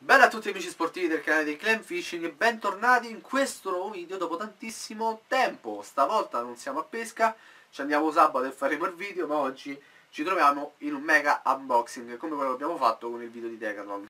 Bella a tutti amici sportivi del canale di Clam Fishing e bentornati in questo nuovo video dopo tantissimo tempo. Stavolta non siamo a pesca, ci andiamo sabato e faremo il video, ma oggi ci troviamo in un mega unboxing come quello che abbiamo fatto con il video di Decathlon.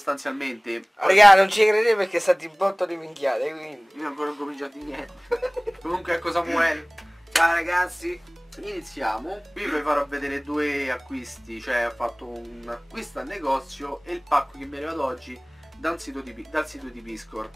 Sostanzialmente Raga, non ci credete perché state in botto di minchiate, quindi. Io ancora non ho cominciato di niente. Comunque ecco Samuele. Ciao ragazzi. Iniziamo. Vi vi farò vedere due acquisti. Cioè ho fatto un acquisto al negozio e il pacco che mi è arrivato oggi dal sito di, dal sito di Piscor.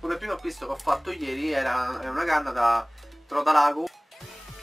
Come primo acquisto che ho fatto ieri era una canna da Trotalago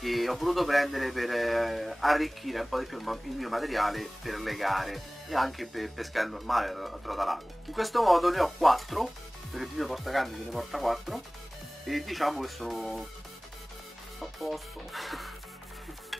che ho voluto prendere per eh, arricchire un po' di più il, mio materiale per le gare e anche per pescare normale a Trotalago. In questo modo ne ho 4 per il mio portacanne che ne porta 4 e diciamo che sono a posto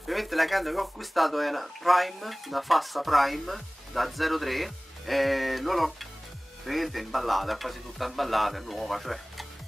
ovviamente la canna che ho acquistato è una Prime una Fassa Prime da 0,3 e non l'ho praticamente imballata quasi tutta imballata è nuova cioè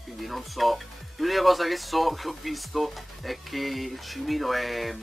quindi non so l'unica cosa che so che ho visto è che il cimino è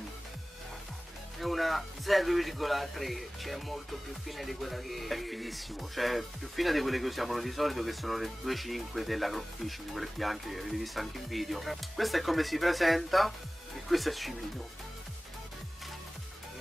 È una 0,3, cioè molto più fine di quella che. è finissimo cioè più fine di quelle che usiamo noi di solito che sono le 2.5 della Crop Fishing quelle bianche che avete visto anche in video questo è come si presenta e questo è il cimino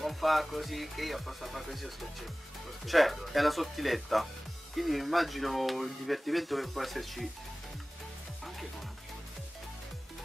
Non fa così che io posso fare così ho scocciato. Cioè, è la sottiletta. Quindi mi immagino il divertimento che può esserci.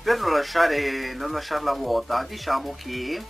Per non lasciare. non lasciarla vuota, diciamo che.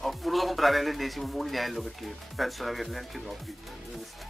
Ho voluto comprare l'ennesimo mulinello perché penso di averne anche troppi.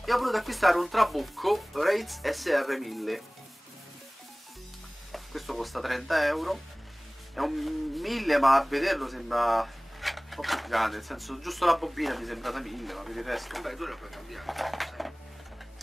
E ho voluto acquistare un trabucco Rates SR1000. Questo costa 30 euro. È un 1000 ma a vederlo sembra un po' più grande, nel senso giusto la bobina mi è sembrata 1000, ma per il resto. Vabbè, tu la puoi cambiare. Sai.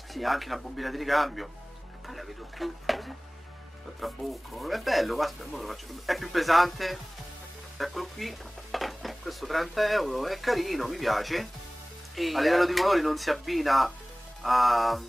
Sì, anche una bobina di ricambio. Poi la vedo più così. Il trabucco. È bello, mo lo faccio. È più pesante. Eccolo qui. Questo 30 euro, è carino, mi piace. E A livello di colori non si abbina a-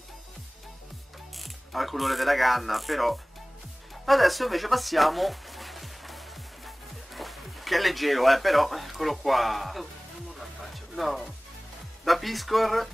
al colore della canna, però. Adesso invece passiamo. Che è leggero, eh, però. Eccolo qua. Oh, non. No. Da Piscor.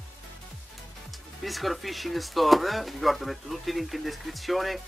Piscor Fishing Store. Ricordo metto tutti i link in descrizione.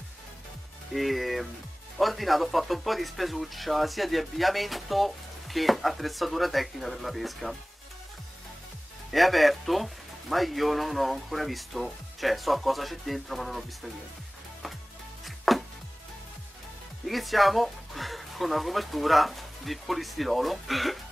E ho ordinato, ho fatto un po' di spesuccia sia di abbigliamento che attrezzatura tecnica per la pesca. È aperto, ma io non ho ancora visto, cioè so cosa c'è dentro ma non ho visto niente. Iniziamo con una copertura di polistirolo.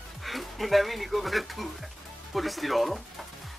Una mini copertura. polistirolo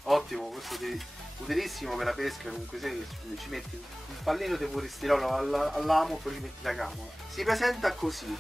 ottimo questo di, utilissimo per la pesca comunque se ci metti un pallino di polistirolo alla- all'amo poi ci metti la camola si presenta così.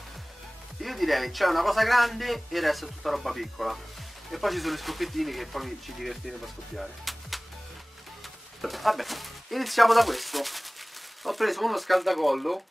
Io direi c'è una cosa grande e il resto è tutta roba piccola. E poi ci sono i scoppettini che poi ci divertiremo a scoppiare. Vabbè iniziamo da questo. Ho preso uno scaldacollo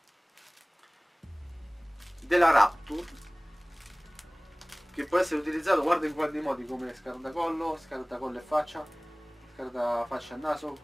della Rapture che può essere utilizzato guarda in quanti modi come scaldacollo, scaldacollo e faccia, scaldafaccia e naso,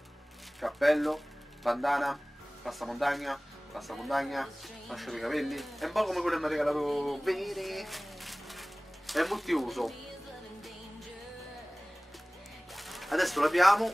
cappello, bandana, passamontagna, passamontagna, fascia per i capelli, è un po' come quello che mi ha regalato Bene, è multiuso. Adesso l'abbiamo,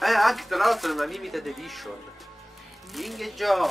eh, anche tra l'altro è una limited edition. Minghia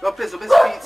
L'ho preso per spizio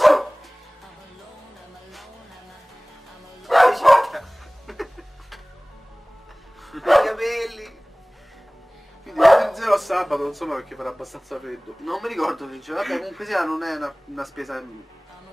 sabato, insomma, perché farà abbastanza freddo. Non mi ricordo dice, vabbè, comunque sia non è una, una spesa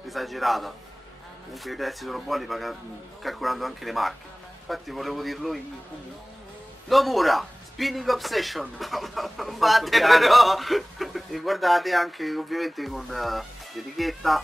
esagerata. Comunque i prezzi sono buoni paga- calcolando anche le marche. Infatti volevo dirlo io comunque. Nomura, Spinning Obsession. Batte però. e guardate anche ovviamente con eh, l'etichetta.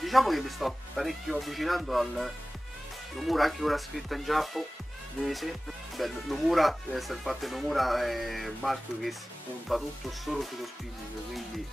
Diciamo che mi sto parecchio avvicinando al Nomura anche con la scritta in giapponese. Beh, Nomura, essere il fatto che Nomura è un marchio che si punta tutto solo sullo spinning, quindi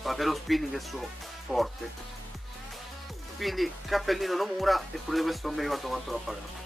fa per lo spinning è suo forte. Quindi cappellino Nomura e pure questo non mi ricordo quanto l'ho pagato.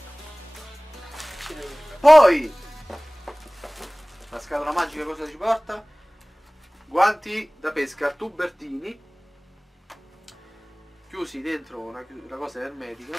Poi la scatola magica cosa ci porta? Guanti da pesca tubertini chiusi dentro una, una cosa ermetica.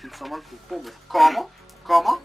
Non so manco come. Como? Como?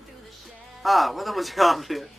Ah, guarda come si apre.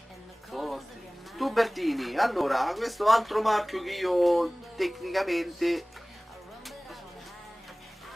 Tubertini, allora, questo altro marchio che io tecnicamente...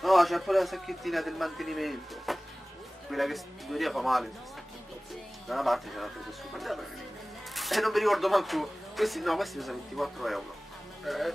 No, c'è pure la sacchettina del mantenimento. Quella che in teoria fa male. Da una parte c'è l'altro questo. E non mi ricordo manco. Questi no, questi pesano 24 euro. Eh,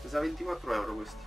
Pesa 24 euro questi.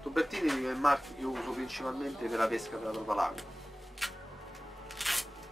Tubertini è il marchio che io uso principalmente per la pesca della trota lago.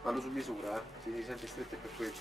Vanno su misura, eh. Si, sente stretto per quello.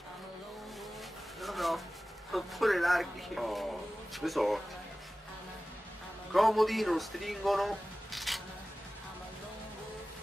no, no, sono pure larghi. Oh, tesotti. Comodi, non stringono.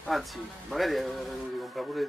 Anzi, magari eh, devo comprare pure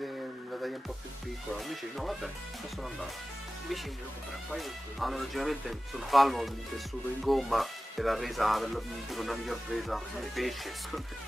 una taglia un po' più piccola. Invece no, vabbè, possono andare. Invece mi devo comprare un paio di quello. Hanno logicamente sul palmo un tessuto in gomma per la presa, per, lo- per una miglior presa del pesce.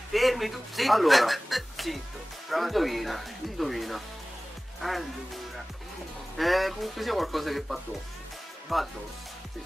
Fermi tu, zitto. Allora. zitto. Indovina, indovina. Allora, Eh, comunque sia qualcosa che fa addosso. va addosso. Sì.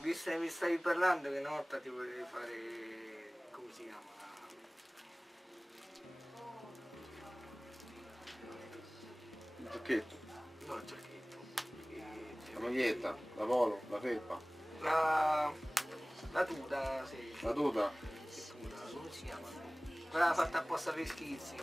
Visto che mi stavi parlando che una volta ti volevi fare... come si chiama? Il giucchetto, No, il giacchetto. Eh, la maglietta, la polo, la felpa, La... la tuta, sì. la tuta, Che tuta? Come si chiama? Quella fatta apposta per schizzi.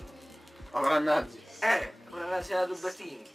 la parannazzi. Eh, quella la Tubertini.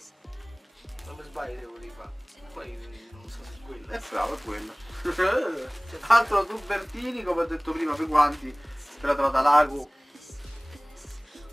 Non mi sbaglio devo rifare. Poi non so se è quella. È bravo, è quella. Altro Tubertini, come ho detto prima, per quanti, trota lago.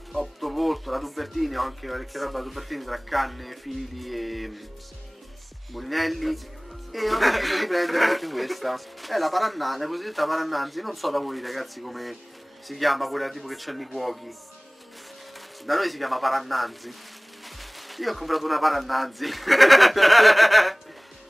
8 volto, la Tubertini, ho anche parecchia roba da Tubertini tra canne, fili e mulinelli. E ho deciso di prendere anche questa. È la parannanzi, la cosiddetta parannanzi, non so da voi ragazzi come si chiama quella tipo che c'è nei cuochi. Da noi si chiama parannanzi. Io ho comprato una parannanzi.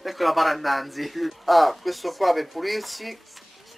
ecco la parannanzi. Ah, questo qua per pulirsi,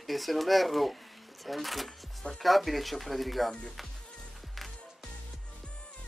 che se non erro è anche staccabile e c'è un freno di ricambio.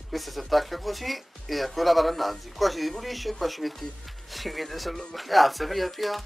Questo si attacca così e ecco la parannanzi. Qua ci ripulisce e qua ci metti Si vede solo qua. e alza via via.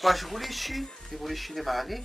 Qua ci pulisci, ti pulisci le mani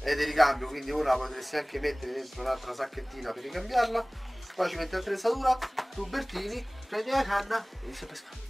ed è ricambio, quindi ora potresti anche mettere dentro un'altra sacchettina per ricambiarla. Qua ci metti l'attrezzatura, tubertini, prendi la canna e inizi a pescare.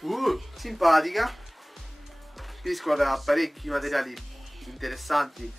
Uh, simpatica. Pisco ha parecchi materiali interessanti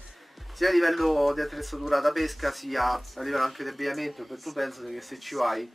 sia a livello di attrezzatura da pesca sia a livello anche di abbigliamento per tu pensa che se ci vai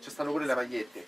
ci stanno pure le magliette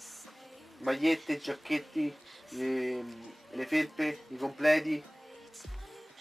magliette, giacchetti le, le felpe, i completi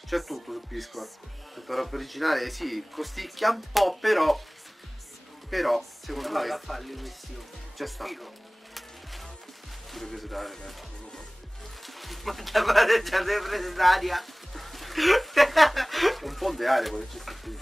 c'è tutto sul Pisco tutta roba originale sì costicchia un po' però però secondo a me fare le questioni. c'è sta. Pure prese eh, so. Ma da parte già sei preso d'aria. un po' di aria poi c'è sta qui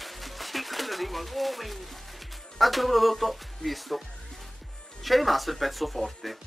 Sì, cosa di ma come? Altro prodotto visto. C'è rimasto il pezzo forte.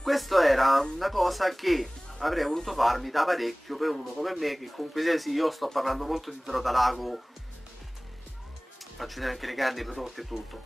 Questo era una cosa che avrei voluto farmi da parecchio per uno come me che comunque sia sì, io sto parlando molto di Trotalago. Faccio vedere anche le canne, i prodotti e tutto.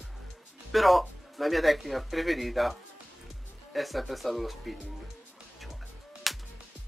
Però la mia tecnica preferita è sempre stato lo spinning. Cioè,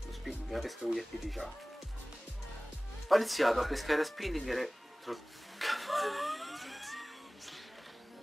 lo spinning, la pesca con gli artificiali. Ho iniziato a pescare a spinning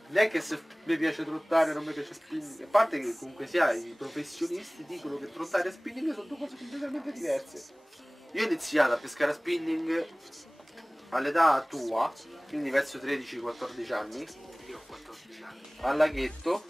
non è che se mi piace trottare non mi piace spinning. A parte che comunque sia i professionisti dicono che trottare e spinning sono due cose completamente diverse. Io ho iniziato a pescare a spinning all'età tua, quindi verso 13-14 anni, Io ho 14 anni. al laghetto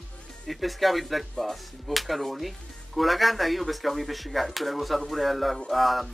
e pescavo i black bass, i boccaloni, con la canna che io pescavo i pesce gatti, quella che ho usato pure al, lago- a-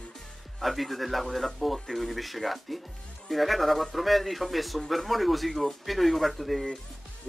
al video del lago della botte con i pesce gatti. Quindi la canna da 4 metri, ci ho messo un vermone così co- pieno di coperto di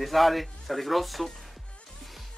sale, sale grosso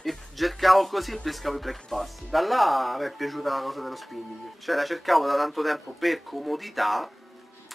e cercavo così e pescavo i black bass. Da là mi è piaciuta la cosa dello spinning. Cioè la cercavo da tanto tempo per comodità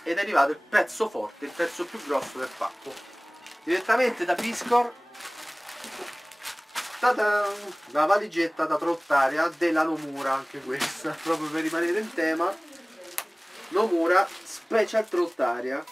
ed è arrivato il pezzo forte, il pezzo più grosso del pacco. Direttamente da Piscor la valigetta da trottaria della Nomura anche questa, proprio per rimanere in tema. Nomura Special Trottaria.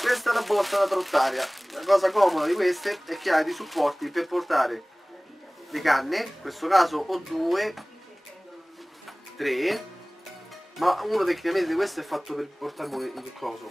Questa è la botta da trottaria. cosa comoda di queste è che hai dei supporti per portare le canne, in questo caso ho due, tre, ma uno tecnicamente di questi è fatto per portarmi il, coso,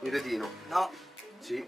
il retino. No, Sì,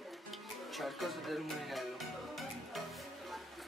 c'è il coso del mulinello.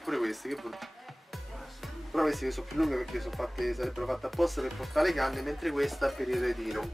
pure questi, che buono. Però questi che sono più lunghi perché fatte, sarebbero fatte apposta per portare le canne, mentre questa per il retino.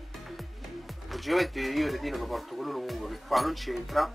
Logicamente io il retino lo porto quello lungo che qua non c'entra.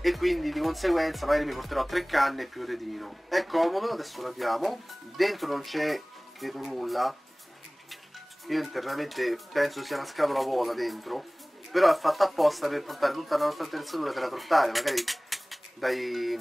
E quindi di conseguenza magari mi porterò tre canne più il retino. È comodo, adesso lo apriamo. Dentro non c'è credo nulla. Io internamente penso sia una scatola vuota dentro. Però è fatta apposta per portare tutta la nostra attrezzatura per la tortare, magari dai,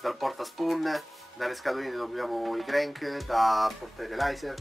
dal portaspoon, dalle scatoline dove abbiamo i crank, da portare laser.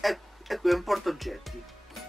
E, e qui è un portaoggetti.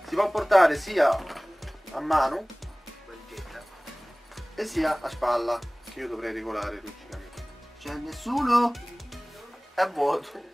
Si può portare sia a mano e sia a spalla, che io dovrei regolare logicamente. C'è nessuno? È vuoto.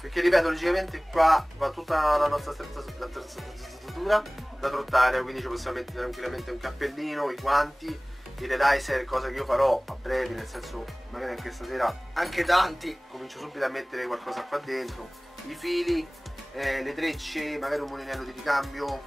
Perché ripeto, logicamente qua va tutta la nostra attrezza- attrezzatura da trottare, quindi ci possiamo mettere tranquillamente un cappellino, i guanti, i relaser, cosa che io farò a breve, nel senso magari anche stasera Anche tanti. comincio subito a mettere qualcosa qua dentro, i fili, eh, le trecce, magari un mulinello di ricambio,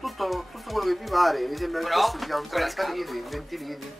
tutto, tutto quello che vi pare, mi sembra che Però, questo sia un con la 30 scatola. litri, 20 litri,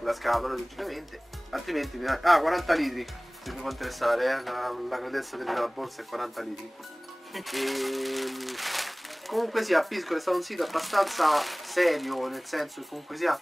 la scatola logicamente, altrimenti mi ah 40 litri, se vi può interessare, eh, la, la grandezza della borsa è 40 litri. E, comunque sia, Pisco è stato un sito abbastanza serio, nel senso che comunque sia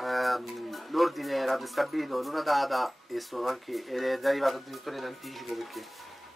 ehm, l'ordine era stabilito in una data e sono anche, ed è arrivato addirittura in anticipo perché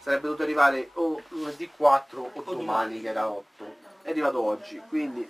sarebbe dovuto arrivare o lunedì 4 o, domani, domani. che era 8 è arrivato oggi quindi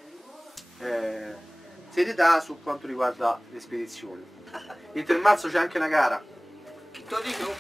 eh, serietà su quanto riguarda le spedizioni il 3 marzo c'è anche una gara Chi te lo?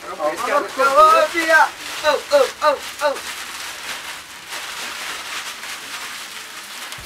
Però Oh, ma porca culo. via! Oh, oh, oh, oh.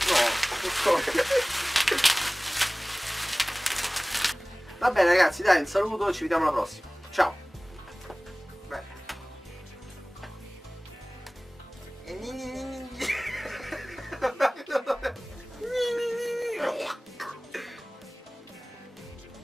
no non so. Va bene ragazzi dai un saluto ci vediamo alla prossima. Ciao. Beh.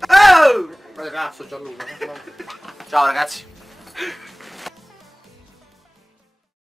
Oh! Gianluca ciao ragazzi